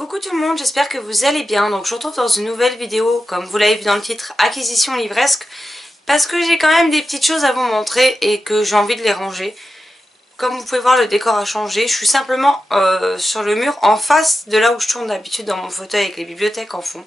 Coucou tout le monde, j'espère que vous allez bien. Donc je retrouve dans une nouvelle vidéo, comme vous l'avez vu dans le titre, acquisition livresque. Parce que j'ai quand même des petites choses à vous montrer et que j'ai envie de les ranger. Comme vous pouvez voir, le décor a changé. Je suis simplement euh, sur le mur en face de là où je tourne d'habitude dans mon fauteuil avec les bibliothèques en fond.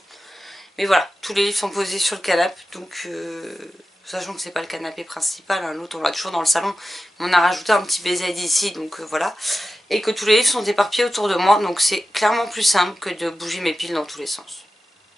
Mais voilà, tous les livres sont posés sur le canapé. Donc, euh, sachant que c'est pas le canapé principal, hein, l'autre on l'a toujours dans le salon. On a rajouté un petit BZ ici, donc euh, voilà et que tous les livres sont éparpillés autour de moi. Donc c'est clairement plus simple que de bouger mes piles dans tous les sens.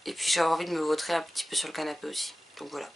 Et puis j'ai envie de me vautrer un petit peu sur le canapé aussi. Donc voilà.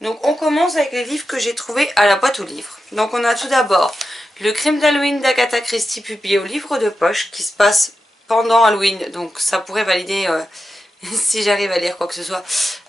Donc on commence avec les livres que j'ai trouvés à la boîte aux livres. Donc on a tout d'abord le crime d'Halloween d'Agatha Christie publié au livre de poche qui se passe pendant Halloween. Donc ça pourrait valider euh, si j'arrive à lire quoi que ce soit.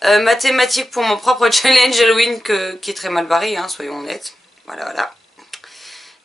Euh, mathématiques pour mon propre challenge Halloween qui est très mal barré, hein, soyons honnêtes. Voilà, voilà.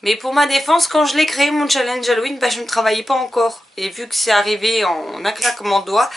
Mais pour ma défense, quand je l'ai créé mon challenge Halloween, bah, je ne travaillais pas encore. Et vu que c'est arrivé en un claquement de doigts,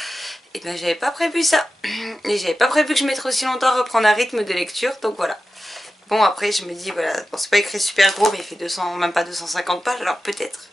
et ben j'avais pas prévu ça. Et j'avais pas prévu que je mettrais aussi longtemps à reprendre un rythme de lecture, donc voilà. Bon après je me dis voilà, bon c'est pas écrit super gros mais il fait 200, même pas 250 pages, alors peut-être.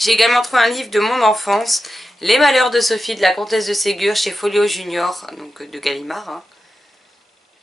J'ai également trouvé un livre de mon enfance, Les Malheurs de Sophie de la Comtesse de Ségur chez Folio Junior, donc de Gallimard. Hein.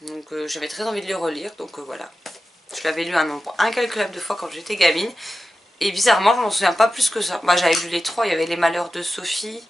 Donc euh, j'avais très envie de le relire, donc euh, voilà. Je l'avais lu un nombre incalculable de fois quand j'étais gamine. Et bizarrement, je m'en souviens pas plus que ça. Bah, J'avais lu les trois. Il y avait Les Malheurs de Sophie.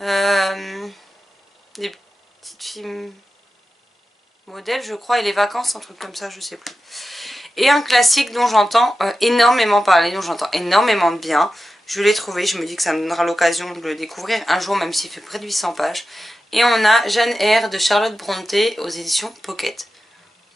Euh, des petites films modèles, je crois. Et Les Vacances, un truc comme ça, je sais plus. Et un classique dont j'entends euh, énormément parler, dont j'entends énormément de bien. Je l'ai trouvé, je me dis que ça me donnera l'occasion de le découvrir un jour, même s'il fait près de 800 pages. Et on a Jeanne R de Charlotte Brontë aux éditions Pocket.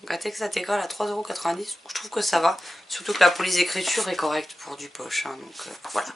Donc un texte intégral à 3,90€. Je trouve que ça va. Surtout que la police d'écriture est correcte pour du poche. Hein, donc euh, voilà.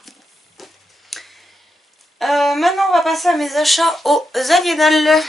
Euh, maintenant on va passer à mes achats aux aliénales.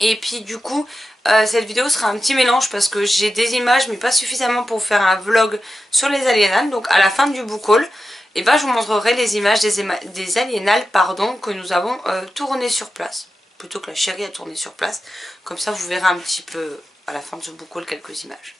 Et puis du coup euh, cette vidéo sera un petit mélange parce que j'ai des images mais pas suffisamment pour faire un vlog sur les aliénales. Donc à la fin du book haul, et eh ben, je vous montrerai les images des, des aliénales pardon, que nous avons tournées sur place. Plutôt que la chérie a tourné sur place. Comme ça vous verrez un petit peu à la fin de ce haul quelques images.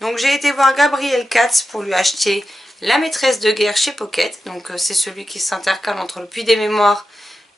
Donc j'ai été voir Gabriel Katz pour lui acheter La maîtresse de guerre chez Pocket. Donc euh, c'est celui qui s'intercale entre le Puits des Mémoires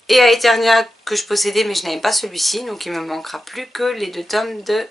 et Aeternia que je possédais mais je n'avais pas celui-ci. Donc il me manquera plus que les deux tomes de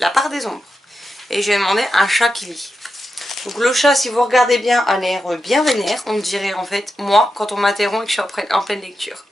La part des ombres. Et je vais demander un chat qui lit. Donc le chat, si vous regardez bien, a l'air bien vénère. On dirait en fait moi quand on m'interrompt et que je suis en pleine lecture.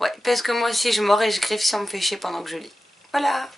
Ouais, parce que moi aussi je mords et je griffe si on me fait chier pendant que je lis. Voilà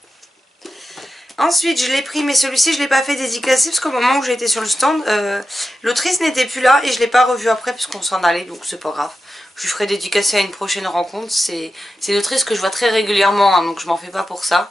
Ensuite, je l'ai pris, mais celui-ci, je l'ai pas fait dédicacer parce qu'au moment où j'étais sur le stand, euh, l'autrice n'était plus là et je l'ai pas revu après puisqu'on s'en allait, donc c'est pas grave. Je lui ferai dédicacer à une prochaine rencontre. C'est une autrice que je vois très régulièrement, hein, donc je m'en fais pas pour ça.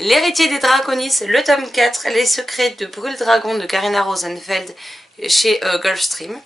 L'héritier des Draconis, le tome 4, Les secrets de Brûle Dragon de Karina Rosenfeld chez euh, Gulfstream.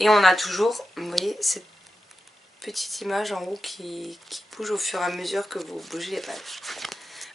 Et on a toujours, vous voyez, cette petite image en haut qui, bouge au fur et à mesure que vous bougez les pages.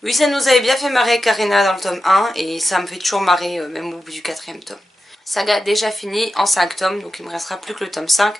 Oui, ça nous avait bien fait marrer Karina dans le tome 1 et ça me fait toujours marrer euh, même au bout du quatrième tome. Saga déjà fini en 5 tomes, donc il me restera plus que le tome 5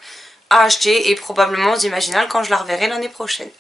à acheter et probablement aux quand je la reverrai l'année prochaine.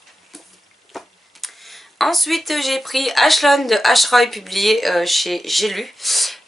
Ensuite, j'ai pris Ashland de Ashroy publié euh, chez J'ai lu.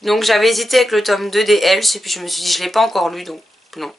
Donc j'avais hésité avec le tome 2 des Hells et puis je me suis dit je ne l'ai pas encore lu donc non.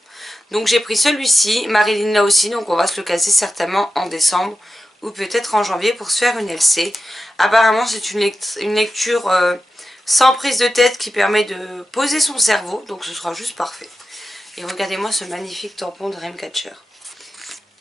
Donc j'ai pris celui-ci, Marilyn là aussi, donc on va se le casser certainement en décembre ou peut-être en janvier pour se faire une LC. Apparemment c'est une, lecture euh, sans prise de tête qui permet de poser son cerveau, donc ce sera juste parfait. Et regardez-moi ce magnifique tampon de Remcatcher.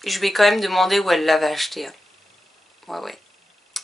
Je vais quand même demander où elle l'avait acheté. Hein. Ouais ouais.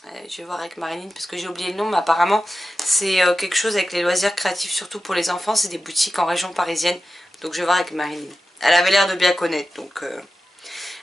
Euh, je vais voir avec Marilyn parce que j'ai oublié le nom, mais apparemment c'est euh, quelque chose avec les loisirs créatifs, surtout pour les enfants. C'est des boutiques en région parisienne, donc je vais voir avec Marilyn. Elle avait l'air de bien connaître, donc...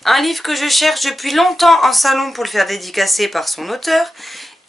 Un livre que je cherche depuis longtemps en salon pour le faire dédicacer par son auteur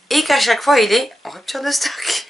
et qu'à chaque fois il est en rupture de stock.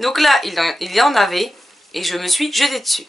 Donc là, il, y en avait et je me suis jetée dessus.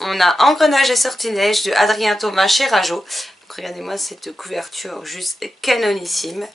On a Engrenage et Sortilège de Adrien Thomas chez Rajo. Regardez-moi cette couverture juste canonissime.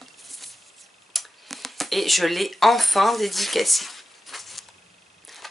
Et je l'ai enfin dédicacé.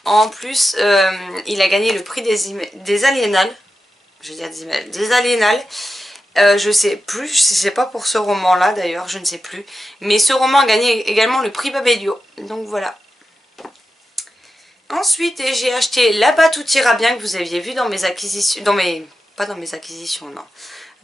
En plus, euh, il a gagné le prix des, des aliénales. Je veux dire des, des aliénales. Euh, je sais plus, je sais pas pour ce roman là d'ailleurs, je ne sais plus. Mais ce roman a gagné également le prix Babelio, donc voilà. Ensuite, j'ai acheté Là-bas tout ira bien que vous aviez vu dans mes acquisitions, dans mes, pas dans mes acquisitions, non.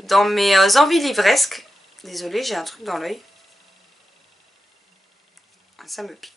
Dans mes euh, envies livresques. Désolée, j'ai un truc dans l'œil. Ah, ça me pique.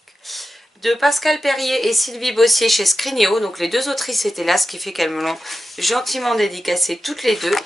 De Pascal Perrier et Sylvie Bossier chez Scrigneo. Donc les deux autrices étaient là, ce qui fait qu'elles me l'ont gentiment dédicacé toutes les deux.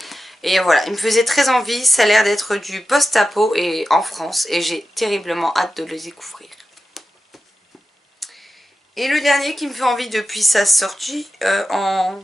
Et voilà, il me faisait très envie. Ça a l'air d'être du post-apo et en France. Et j'ai terriblement hâte de le découvrir. Et le dernier qui me fait envie depuis sa sortie euh, en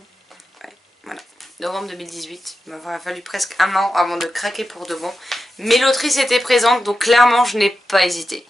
novembre 2018. Il m'a fallu presque un an avant de craquer pour de bon. Mais l'autrice était présente, donc clairement je n'ai pas hésité.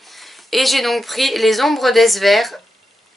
Et j'ai donc pris Les Ombres d'Esver,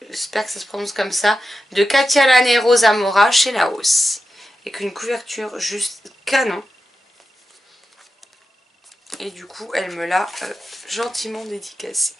j'espère que ça se prononce comme ça, de Katia Lanero Zamora chez Laos. Avec une couverture juste canon. Et du coup, elle me l'a euh, gentiment dédicacée.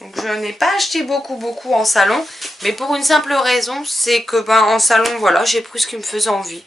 Donc je n'ai pas acheté beaucoup beaucoup en salon. Mais pour une simple raison, c'est que ben, en salon, voilà, j'ai pris ce qui me faisait envie.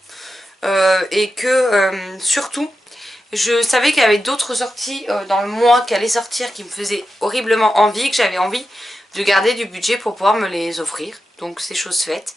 Euh, et que euh, surtout, je savais qu'il y avait d'autres sorties euh, dans le mois qui allaient sortir qui me faisaient horriblement envie, que j'avais envie de garder du budget pour pouvoir me les offrir. Donc c'est chose faite.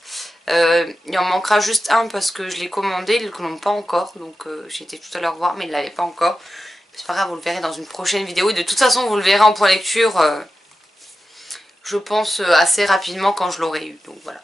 il en manquera juste un parce que je l'ai commandé, ils ne l'ont pas encore. Donc j'étais tout à l'heure voir mais ils ne l'avaient pas encore. C'est pas grave, vous le verrez dans une prochaine vidéo. De toute façon, vous le verrez en point lecture je pense, euh, assez rapidement quand je l'aurai eu. Donc voilà.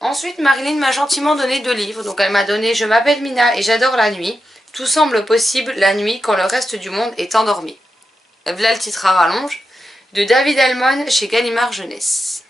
Ensuite, Marilyn m'a gentiment donné deux livres. Donc elle m'a donné Je m'appelle Mina et j'adore la nuit. Tout semble possible la nuit quand le reste du monde est endormi. Voilà le titre à rallonge. De David Almon chez Gallimard Jeunesse.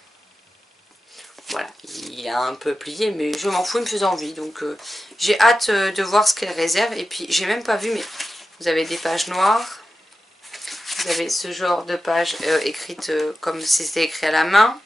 Voilà, il a un peu plié, mais je m'en fous, il me faisait envie. Donc euh, j'ai hâte euh, de voir ce qu'elle réserve. Et puis j'ai même pas vu, mais vous avez des pages noires. Vous avez ce genre de page euh, écrite euh, comme si c'était écrit à la main.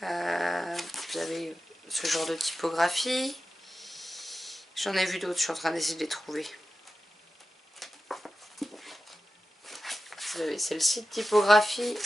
Vous avez ce genre de typographie. J'en ai vu d'autres, je suis en train d'essayer de les trouver. Vous avez celle-ci de typographie.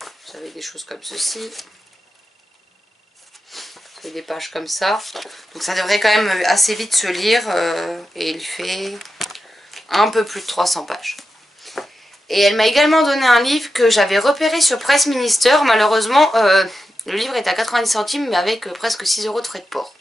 Vous avez des choses comme ceci. Vous avez des pages comme ça. Donc ça devrait quand même assez vite se lire. et il fait un peu plus de 300 pages. Et elle m'a également donné un livre que j'avais repéré sur Presse Minister. Malheureusement, euh, le livre est à 90 centimes, mais avec euh, presque 6 euros de frais de port.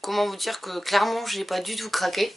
comment vous dire que clairement, je n'ai pas du tout craqué.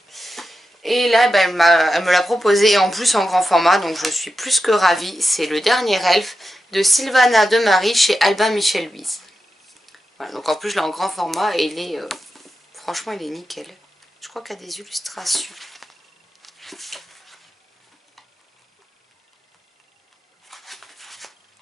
Et là, ben, elle, me l'a proposé, et en plus en grand format, donc je suis plus que ravie. C'est le dernier elfe de Sylvana de Marie chez Albin Michel Louise. Voilà, donc en plus, je l'ai en grand format, et il est... Euh, franchement, il est nickel. Je crois qu'il y a des illustrations.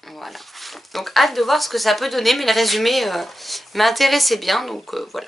Voilà. Donc hâte de voir ce que ça peut donner, mais le résumé euh, m'intéressait bien, donc euh, voilà.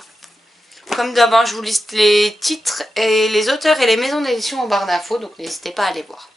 Comme d'abord, je vous liste les titres et les auteurs et les maisons d'édition en barre d'infos, donc n'hésitez pas à aller voir.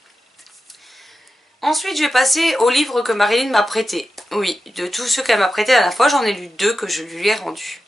Ensuite, je vais passer au livre que Marilyn m'a prêté. Oui, de tous ceux qu'elle m'a prêté à la fois, j'en ai lu deux que je lui ai rendus.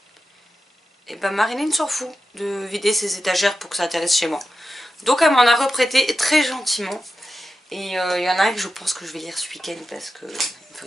Et ben Marilyn s'en fout de vider ses étagères pour que ça intéresse chez moi. Donc elle m'en a reprêté très gentiment. Et euh, il y en a un que je pense que je vais lire ce week-end parce que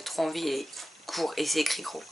trop envie et court et c'est écrit gros.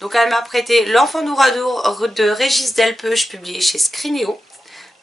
Donc elle m'a prêté L'enfant d'Ouradour de Régis Delpeuche publié chez Scrinéo.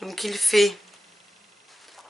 Donc il fait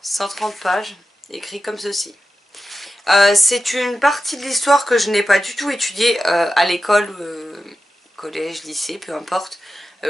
130 pages, écrit comme ceci. Euh, c'est une partie de l'histoire que je n'ai pas du tout étudiée euh, à l'école, collège, lycée, peu importe.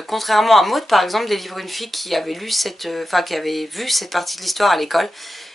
contrairement à Maud par exemple, des livres une fille qui avait lu cette, qui avait vu cette partie de l'histoire à l'école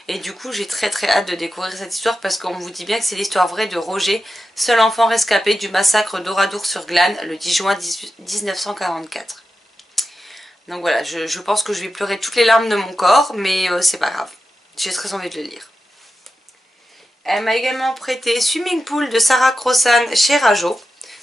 et du coup, j'ai très très hâte de découvrir cette histoire parce qu'on vous dit bien que c'est l'histoire vraie de Roger, seul enfant rescapé du massacre d'Oradour-sur-Glane le 10 juin 1944. Donc voilà, je, pense que je vais pleurer toutes les larmes de mon corps, mais euh, c'est pas grave. J'ai très envie de le lire. Elle m'a également prêté Swimming Pool de Sarah Crossan chez Rajo.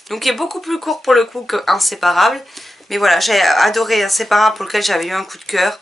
Donc qui est beaucoup plus court pour le coup que Inséparable. Mais voilà, j'ai adoré Inséparable pour lequel j'avais eu un coup de cœur.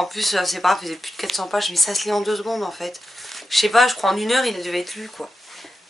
En plus, euh, c'est pas grave, faisait plus de 400 pages, mais ça se lit en deux secondes en fait. Je sais pas, je crois en une heure, il devait être lu quoi.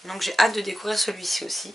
Donc j'ai hâte de découvrir celui-ci aussi.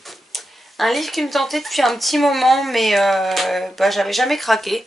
Un livre qui me tentait depuis un petit moment, mais euh, bah, j'avais jamais craqué.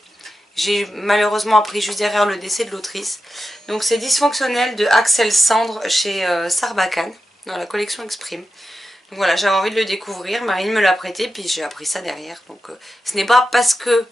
J'ai malheureusement appris juste derrière le décès de l'autrice. Donc c'est Dysfonctionnel de Axel Sandre chez euh, Sarbacane, dans la collection Exprime. Donc voilà, j'avais envie de le découvrir, Marine me l'a prêté, puis j'ai appris ça derrière. Donc ce n'est pas parce que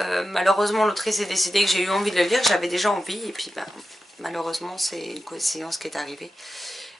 euh, malheureusement, l'autrice est décédée que j'ai eu envie de le lire. J'avais déjà envie et puis ben, malheureusement, c'est une coïncidence qui est arrivée.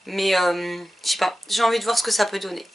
Mais euh, je sais pas, j'ai envie de voir ce que ça peut donner.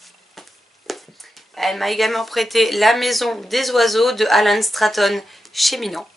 Elle m'a également prêté La Maison des Oiseaux de Alan Stratton chez Milan,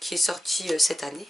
qui est sorti euh, cette année.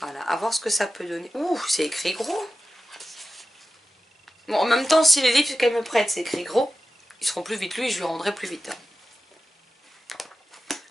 Voilà, à voir ce que ça peut donner. Ouh, c'est écrit gros Bon, en même temps, si les livres qu'elle me prête, c'est écrit gros, ils seront plus vite lus et je lui rendrai plus vite. hein.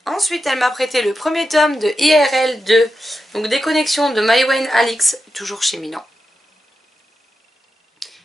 Ensuite, elle m'a prêté le premier tome de IRL 2, donc Déconnexion de Maïwen Alix, toujours chez Milan.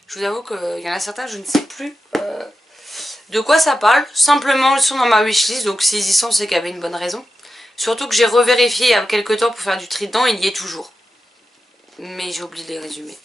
Je vous avoue qu'il y en a certains, je ne sais plus euh, de quoi ça parle. Simplement, ils sont dans ma wishlist, donc s'ils y sont, c'est qu'il y avait une bonne raison. Surtout que j'ai revérifié il y a quelques temps pour faire du tri dedans, il y est toujours. Mais j'ai oublié de les résumer.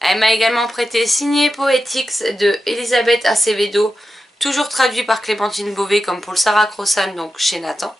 Elle m'a également prêté Signé Poetics de Elisabeth Acevedo, toujours traduit par Clémentine Beauvais comme pour Sarah Crossan, donc chez Nathan.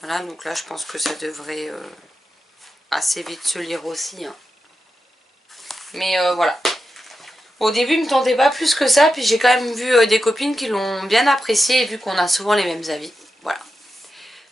Voilà, donc là je pense que ça devrait euh, assez vite se lire aussi. hein. Mais euh, voilà. Au début, il me tentait pas plus que ça, puis j'ai quand même vu euh, des copines qui l'ont bien apprécié, et vu qu'on a souvent les mêmes avis. Voilà.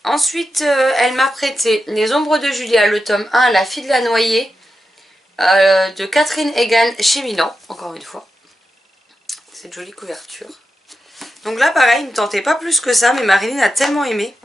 Ensuite, elle m'a prêté Les Ombres de Julia, le tome 1, La fille de la noyée, de Catherine Egan chez Milan, encore une fois. C'est une jolie couverture. Donc là, pareil, il me tentait pas plus que ça, mais Marilyn a tellement aimé.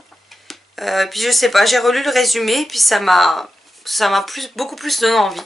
Euh, puis je sais pas, j'ai relu le résumé, puis ça m'a ça m'a plus, beaucoup plus donné envie.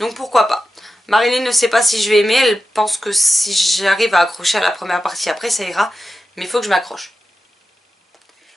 Donc pourquoi pas. Marilyn ne sait pas si je vais aimer, elle pense que si j'arrive à accrocher à la première partie après, ça ira. Mais il faut que je m'accroche.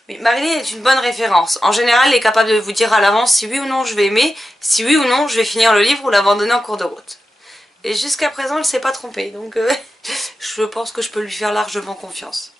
Oui, Marilyn est une bonne référence. En général, elle est capable de vous dire à l'avance si oui ou non je vais aimer, si oui ou non je vais finir le livre ou l'abandonner en cours de route. Et jusqu'à présent, elle ne s'est pas trompée, donc euh, je pense que je peux lui faire largement confiance.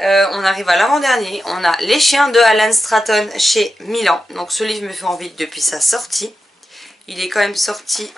Euh, on arrive à l'avant-dernier, on a Les chiens de Alan Stratton chez Milan. Donc ce livre me fait envie depuis sa sortie. Il est quand même sorti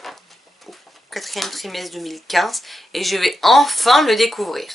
au quatrième trimestre 2015 et je vais enfin le découvrir.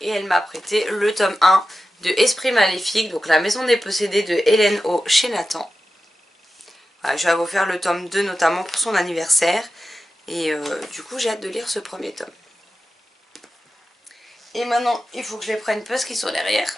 Et elle m'a prêté le tome 1 de Esprit Maléfique, donc La Maison des Possédés de Hélène O chez Nathan. Je vais vous faire le tome 2 notamment pour son anniversaire. Et euh, du coup j'ai hâte de lire ce premier tome. Et maintenant il faut que je les prenne parce qu'ils sont derrière.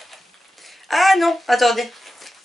Ah non, attendez.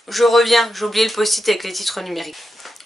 Je reviens, j'ai oublié le post-it avec les titres numériques.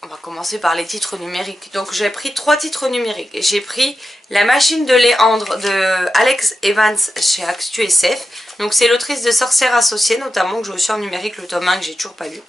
On va commencer par les titres numériques. Donc j'ai pris trois titres numériques. J'ai pris La machine de Léandre de Alex Evans chez Actu SF. Donc c'est l'autrice de Sorcière associée notamment que j'ai aussi en numérique le tome 1 que j'ai toujours pas lu.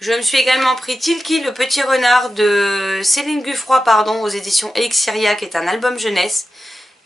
Je me suis également pris Tilki, le petit renard de Céline Guffroy pardon, aux éditions Elixiria qui est un album jeunesse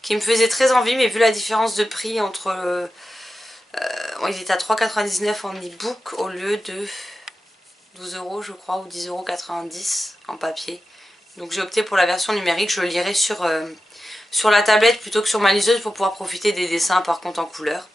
qui me faisait très envie mais vu la différence de prix entre... Euh, euh, il était à 3,99€ en e-book au lieu de 12 euros je crois ou 10,90€ en papier. Donc j'ai opté pour la version numérique, je le lirai sur, euh, sur la tablette plutôt que sur ma liseuse pour pouvoir profiter des dessins par contre en couleur.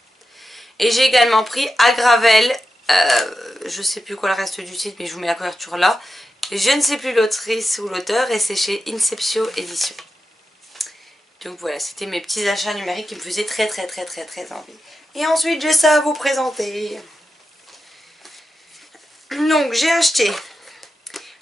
Et j'ai également pris Agravel, euh, je sais plus quoi le reste du titre mais je vous mets la couverture là. Je ne sais plus l'autrice ou l'auteur et c'est chez Inceptio Édition. Donc voilà, c'était mes petits achats numériques qui me faisaient très très très très très envie. Et ensuite j'ai ça à vous présenter. Donc j'ai acheté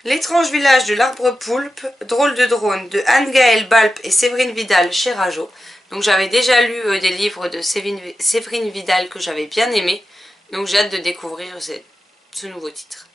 L'étrange village de l'arbre poulpe, drôle de drone de Anne-Gaëlle Balp et Séverine Vidal chez Rajo. Donc j'avais déjà lu euh, des livres de Séverine Vidal que j'avais bien aimé. Donc j'ai hâte de découvrir ce, nouveau titre.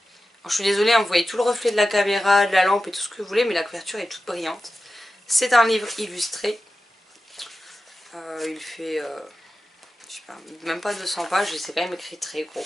Alors, je suis désolée, hein, vous voyez tout le reflet de la caméra, de la lampe et tout ce que vous voulez, mais la couverture est toute brillante. C'est un livre illustré. Euh, il fait, euh, sais pas, même pas 200 pages et c'est quand même écrit très gros.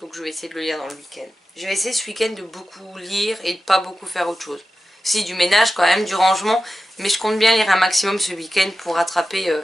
Donc je vais essayer de le lire dans le week-end. Je vais essayer ce week-end de beaucoup lire et de pas beaucoup faire autre chose. Si, du ménage quand même, du rangement. Mais je compte bien lire un maximum ce week-end pour rattraper euh,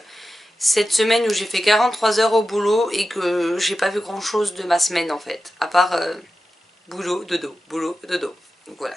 cette semaine où j'ai fait 43 heures au boulot et que j'ai pas vu grand chose de ma semaine en fait. À part euh, boulot, dodo, boulot, dodo. Donc voilà.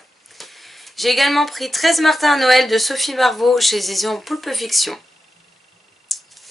J'ai également pris 13 Martin à Noël de Sophie Marvaux chez Édition Poulpe Fiction.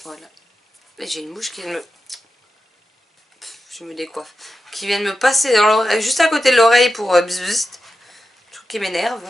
Voilà. Et j'ai une mouche qui me... Je me décoiffe. Qui vient de me passer dans juste à côté de l'oreille pour... Euh, bzz. Truc qui m'énerve.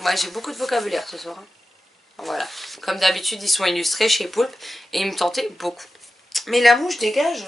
Ouais, j'ai beaucoup de vocabulaire ce soir. hein. Voilà. Comme d'habitude, ils sont illustrés chez Poulpe. Et ils me tentaient beaucoup. Mais la mouche dégage.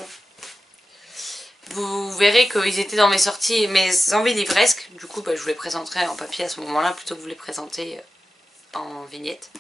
Vous verrez qu'ils étaient dans mes sorties, mes envies livresques. Du coup, bah, je vous les présenterai en papier à ce moment-là plutôt que vous les présenter euh, en vignette.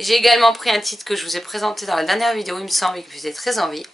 J'ai également pris un titre que je vous ai présenté dans la dernière vidéo, il me semble, et qui me faisait très envie.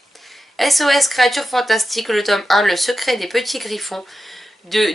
SOS Créatures Fantastiques, le tome 1, Le secret des petits griffons, de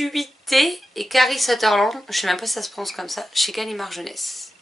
Et Carrie Sutherland. Je sais même pas si ça se prononce comme ça, chez Gallimard Jeunesse.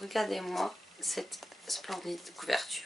regardez-moi cette splendide couverture.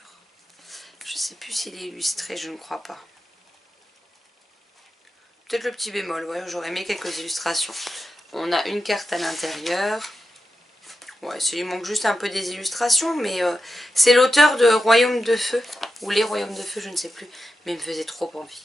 Je sais plus s'il est illustré, je ne crois pas. Peut-être le petit bémol, ouais, j'aurais aimé quelques illustrations. On a une carte à l'intérieur. Ouais, il manque juste un peu des illustrations, mais euh, c'est l'auteur de Royaume de Feu, ou Les Royaumes de Feu, je ne sais plus, mais il me faisait trop envie.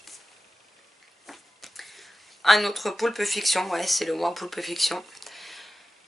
Un autre poulpe fiction, ouais, c'est le moi poulpe fiction.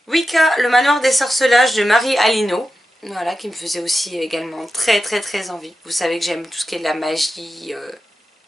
Wicca, le manoir des sorcelages de Marie Alino. Voilà, qui me faisait aussi également très très très envie. Vous savez que j'aime tout ce qui est de la magie, euh,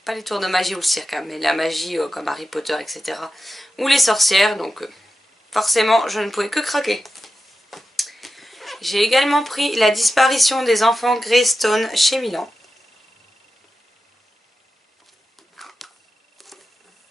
pas les tours de magie ou le cirque, hein, mais la magie euh, comme Harry Potter, etc. Ou les sorcières, donc forcément je ne pouvais que craquer. J'ai également pris La disparition des enfants Greystone chez Milan.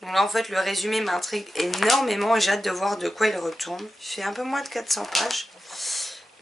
Donc là en fait le résumé m'intrigue énormément et j'ai hâte de voir de quoi il retourne. Il fait un peu moins de 400 pages.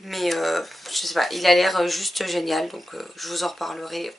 Mais euh, je sais pas, il a l'air juste génial donc euh, je vous en reparlerai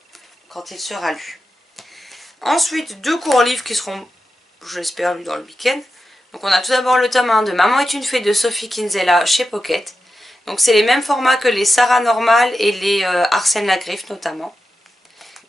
quand il sera lu. Ensuite deux courts livres qui seront, j'espère, lus dans le week-end. Donc on a tout d'abord le tome 1 de Maman est une fée de Sophie Kinzella chez Pocket. Donc c'est les mêmes formats que les Sarah Normal et les euh, Arsène Lagriffe notamment.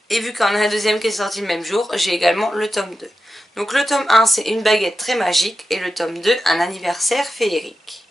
Et vu qu'on a un deuxième qui est sorti le même jour, j'ai également le tome 2. Donc le tome 1 c'est une baguette très magique et le tome 2 un anniversaire féerique.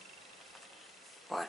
Voilà.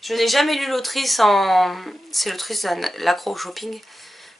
Je n'ai jamais lu l'autrice en... C'est l'autrice de l'accro shopping.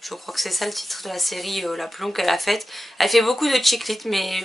Je crois que c'est ça le titre de la série, euh, la plomb qu'elle a faite. Elle fait beaucoup de chick mais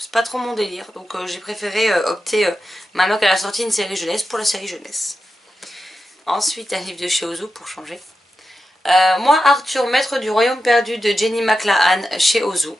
c'est pas trop mon délire. Donc euh, j'ai préféré euh, opter, euh, maintenant qu'elle a sorti une série jeunesse, pour la série jeunesse. Ensuite, un livre de chez Ozu pour changer. moi, Arthur, maître du royaume perdu de Jenny McLahan chez Ozu.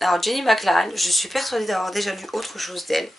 Alors Jenny McLahan, je suis persuadée d'avoir déjà lu autre chose d'elle.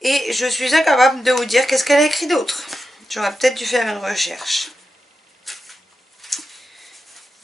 Et je suis incapable de vous dire qu'est-ce qu'elle a écrit d'autre. J'aurais peut-être dû faire une recherche.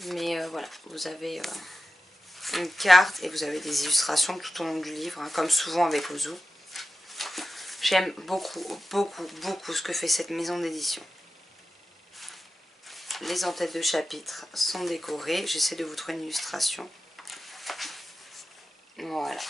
Mais voilà, vous avez une carte et vous avez des illustrations tout au long du livre, hein, comme souvent avec Ozu. J'aime beaucoup, beaucoup, beaucoup ce que fait cette maison d'édition. Les entêtes de chapitres sont décorées. J'essaie de vous trouver une illustration. Voilà.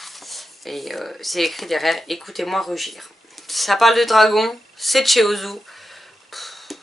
Et euh, c'est écrit derrière, écoutez-moi rugir. Ça parle de dragon, c'est de chez Ozu.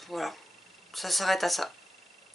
voilà, ça s'arrête à ça.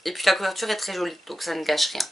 Et puis la couverture est très jolie, donc ça ne gâche rien.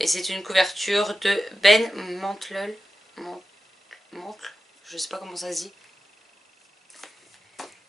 Et c'est une couverture de Ben Mantle. Mantle, je sais pas comment ça se dit.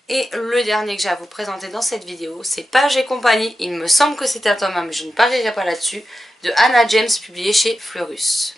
Et le dernier que j'ai à vous présenter dans cette vidéo, c'est Page et compagnie. Il me semble que c'est un tome 1, mais je ne parierai pas là-dessus. De Anna James, publié chez Fleurus.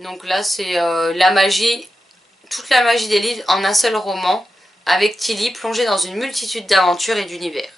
Donc là, c'est euh, la magie, toute la magie des livres en un seul roman, avec Tilly plongée dans une multitude d'aventures et d'univers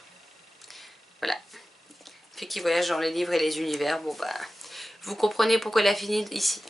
qui voyage dans les livres et les univers. Bon bah, vous comprenez pourquoi elle a fini ici.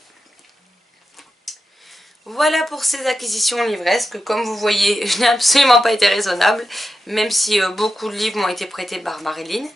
Voilà pour ces acquisitions livresques. Comme vous voyez, je n'ai absolument pas été raisonnable, même si euh, beaucoup de livres m'ont été prêtés par Marilyn.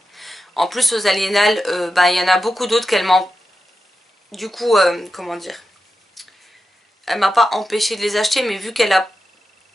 En plus, aux aliénales, euh, bah, il y en a beaucoup d'autres qu'elle m'a... Du coup, comment dire Elle m'a pas empêché de les acheter, mais vu qu'elle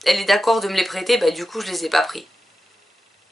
est d'accord de me les prêter, bah, du coup, je les ai pas pris.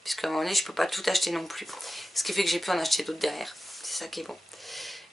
Puisqu'à un moment donné, je peux pas tout acheter non plus. Ce qui fait que j'ai pu en acheter d'autres derrière. C'est ça qui est bon.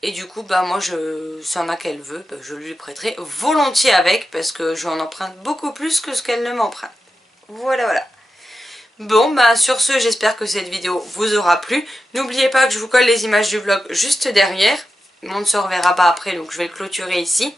Et du coup, bah moi, je, si en a qu'elle veut, bah, je lui prêterai volontiers avec parce que je en emprunte beaucoup plus que ce qu'elle ne m'emprunte. Voilà, voilà. Bon, bah sur ce, j'espère que cette vidéo vous aura plu. N'oubliez pas que je vous colle les images du vlog juste derrière. On ne se reverra pas après, donc je vais le clôturer ici.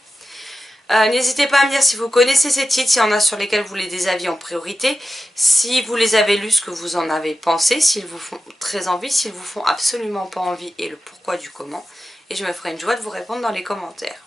Euh, n'hésitez pas à me dire si vous connaissez ces titres, s'il y en a sur lesquels vous voulez des avis en priorité, si vous les avez lus, ce que vous en avez pensé, s'ils vous font très envie, s'ils vous font absolument pas envie et le pourquoi du comment. Et je me ferai une joie de vous répondre dans les commentaires.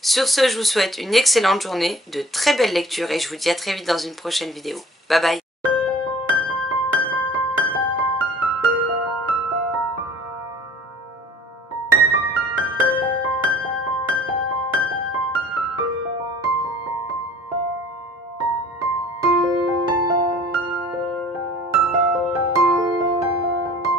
Sur ce, je vous souhaite une excellente journée, de très belles lectures et je vous dis à très vite dans une prochaine vidéo. Bye bye